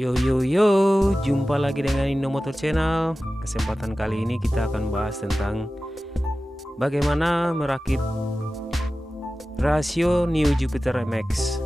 Yo yo yo, jumpa lagi dengan Indomotor Channel. Kesempatan kali ini kita akan bahas tentang bagaimana merakit rasio New Jupiter MX.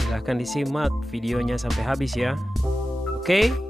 Silahkan disimak videonya sampai habis ya. Oke? Okay?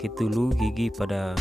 Kita rakit dulu gigi pada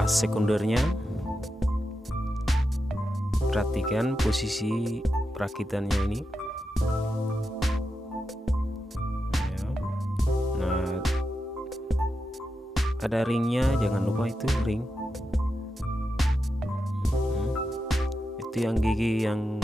as sekundernya. Perhatikan posisi perakitannya ini. Ya. Nah, ada ringnya, jangan lupa itu ring. Hmm. Itu yang gigi yang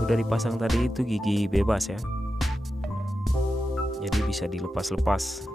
udah dipasang tadi itu gigi bebas ya jadi bisa dilepas-lepas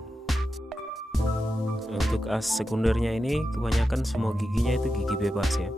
untuk as sekundernya ini kebanyakan semua giginya itu gigi bebas ya.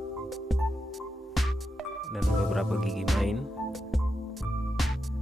Dan beberapa gigi main.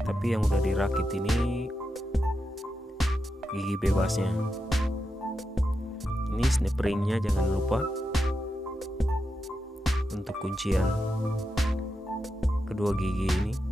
Tapi yang udah dirakit ini gigi bebasnya. Ini snap ringnya jangan lupa. Untuk kuncian kedua gigi ini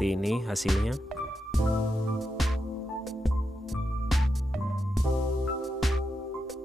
seperti ini hasilnya.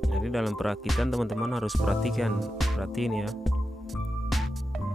Jadi dalam perakitan teman-teman harus perhatikan, perhatiin ya.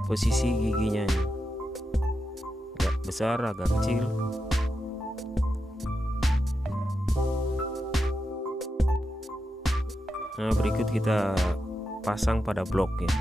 Posisi giginya ini. Agak besar, agak kecil. Nah, berikut kita pasang pada bloknya.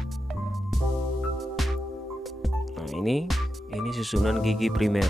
Nah, ini ini susunan gigi primer.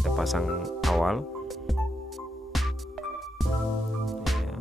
Kita pasang awal. Ya.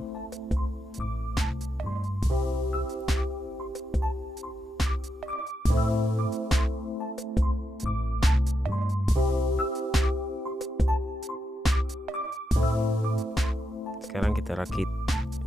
sekarang kita rakit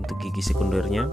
untuk gigi sekundernya.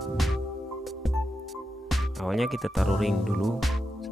Awalnya kita taruh ring dulu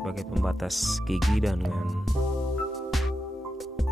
sebagai pembatas gigi dengan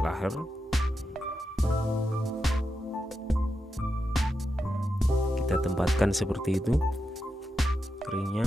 lahir. Kita tempatkan seperti itu ringnya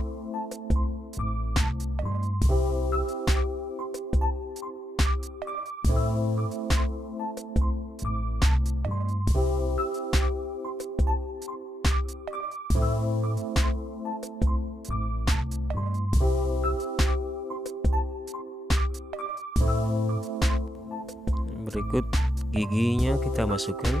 berikut giginya kita masukkan.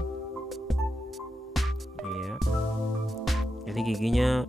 Ya jadi giginya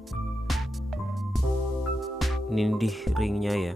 nindih ringnya ya.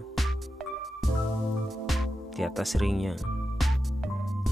Di atas ringnya.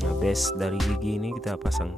Nah base dari gigi ini kita pasang.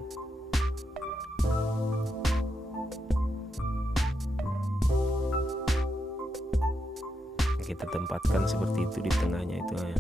Kita tempatkan seperti itu di tengahnya itu ya.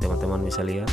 Teman-teman bisa lihat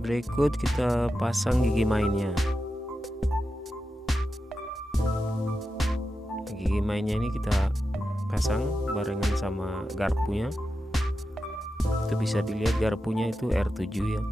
berikut kita pasang gigi mainnya. Gigi mainnya ini kita pasang barengan sama garpunya. Itu bisa dilihat garpunya itu R7 ya.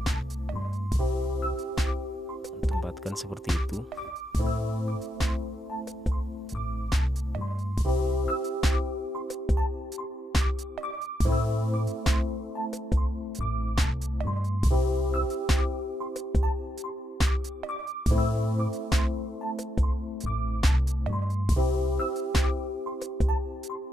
Tempatkan seperti itu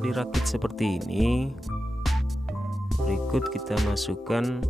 setelah dirakit seperti ini. Berikut kita masukkan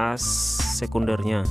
as sekundernya.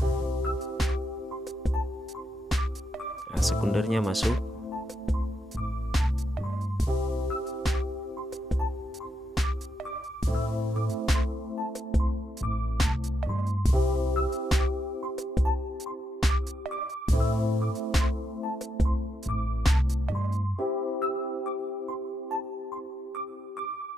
As sekundernya masuk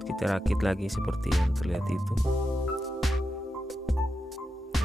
berikut kita rakit lagi seperti yang terlihat itu.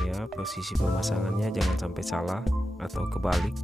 Ya posisi pemasangannya jangan sampai salah atau kebalik.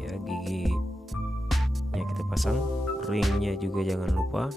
Ya gigi nya kita pasang ringnya juga jangan lupa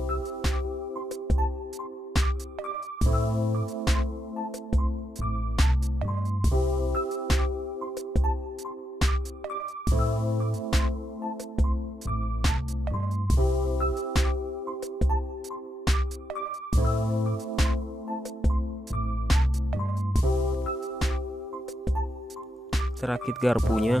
serakit garpunya.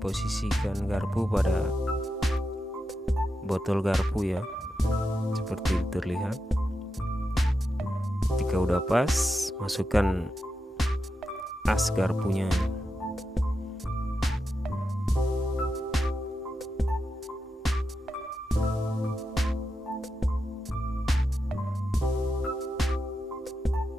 Posisikan garpu pada botol garpu ya seperti terlihat. Jika udah pas masukkan as garpunya.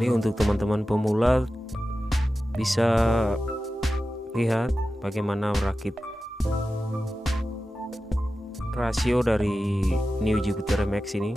Jadi untuk teman-teman pemula bisa lihat bagaimana merakit rasio dari New Jupiter Max ini.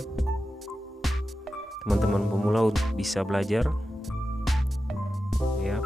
Teman-teman pemula bisa belajar. Ya.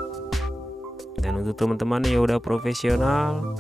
Dan untuk teman-teman yang udah profesional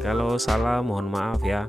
kalau salah mohon maaf ya.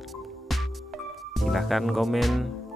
Silahkan komen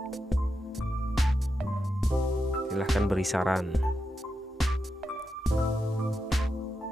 silahkan beri saran.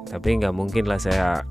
Tapi nggak mungkin lah saya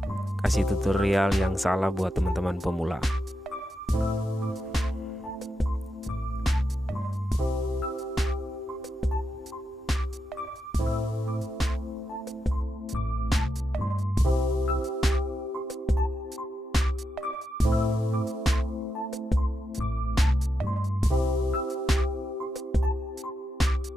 kasih tutorial yang salah buat teman-teman pemula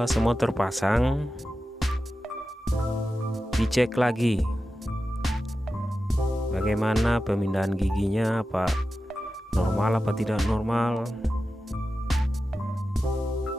setelah semua terpasang dicek lagi. Bagaimana pemindahan giginya apa normal apa tidak normal.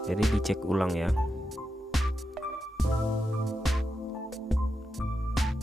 Jadi dicek ulang ya.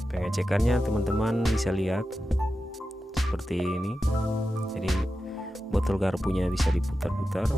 Pengecekannya teman-teman bisa lihat seperti ini. Jadi botol garpunya bisa diputar-putar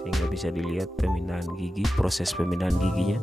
sehingga bisa dilihat pemindahan gigi proses pemindahan giginya.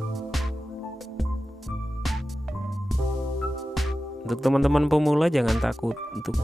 Untuk teman-teman pemula jangan takut untuk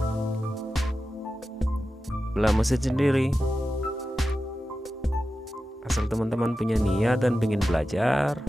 belah mesin sendiri. Asal teman-teman punya niat dan ingin belajar.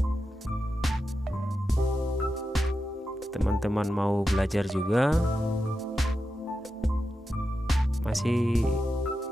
Teman-teman mau belajar juga masih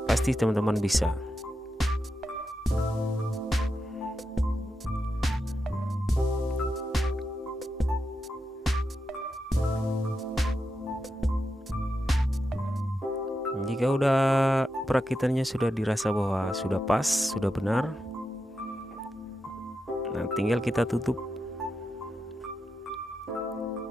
pasti teman-teman bisa jika udah perakitannya sudah dirasa bahwa sudah pas sudah benar. Nah tinggal kita tutup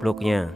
bloknya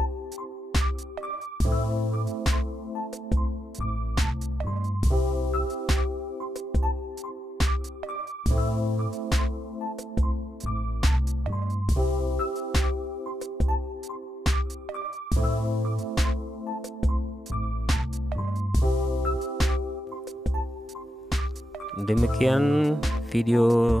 demikian video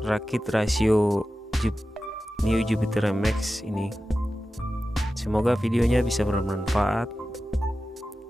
rakit rasio New Jupiter MX ini. Semoga videonya bisa bermanfaat.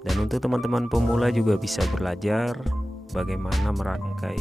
Dan untuk teman-teman pemula juga bisa belajar bagaimana merangkai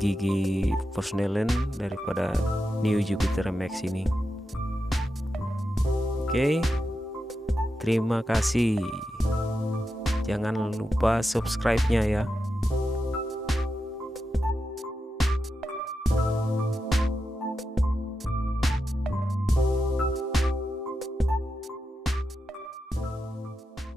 gigi Forsnellen daripada New Jupiter MX ini. Oke terima kasih jangan lupa subscribe nya ya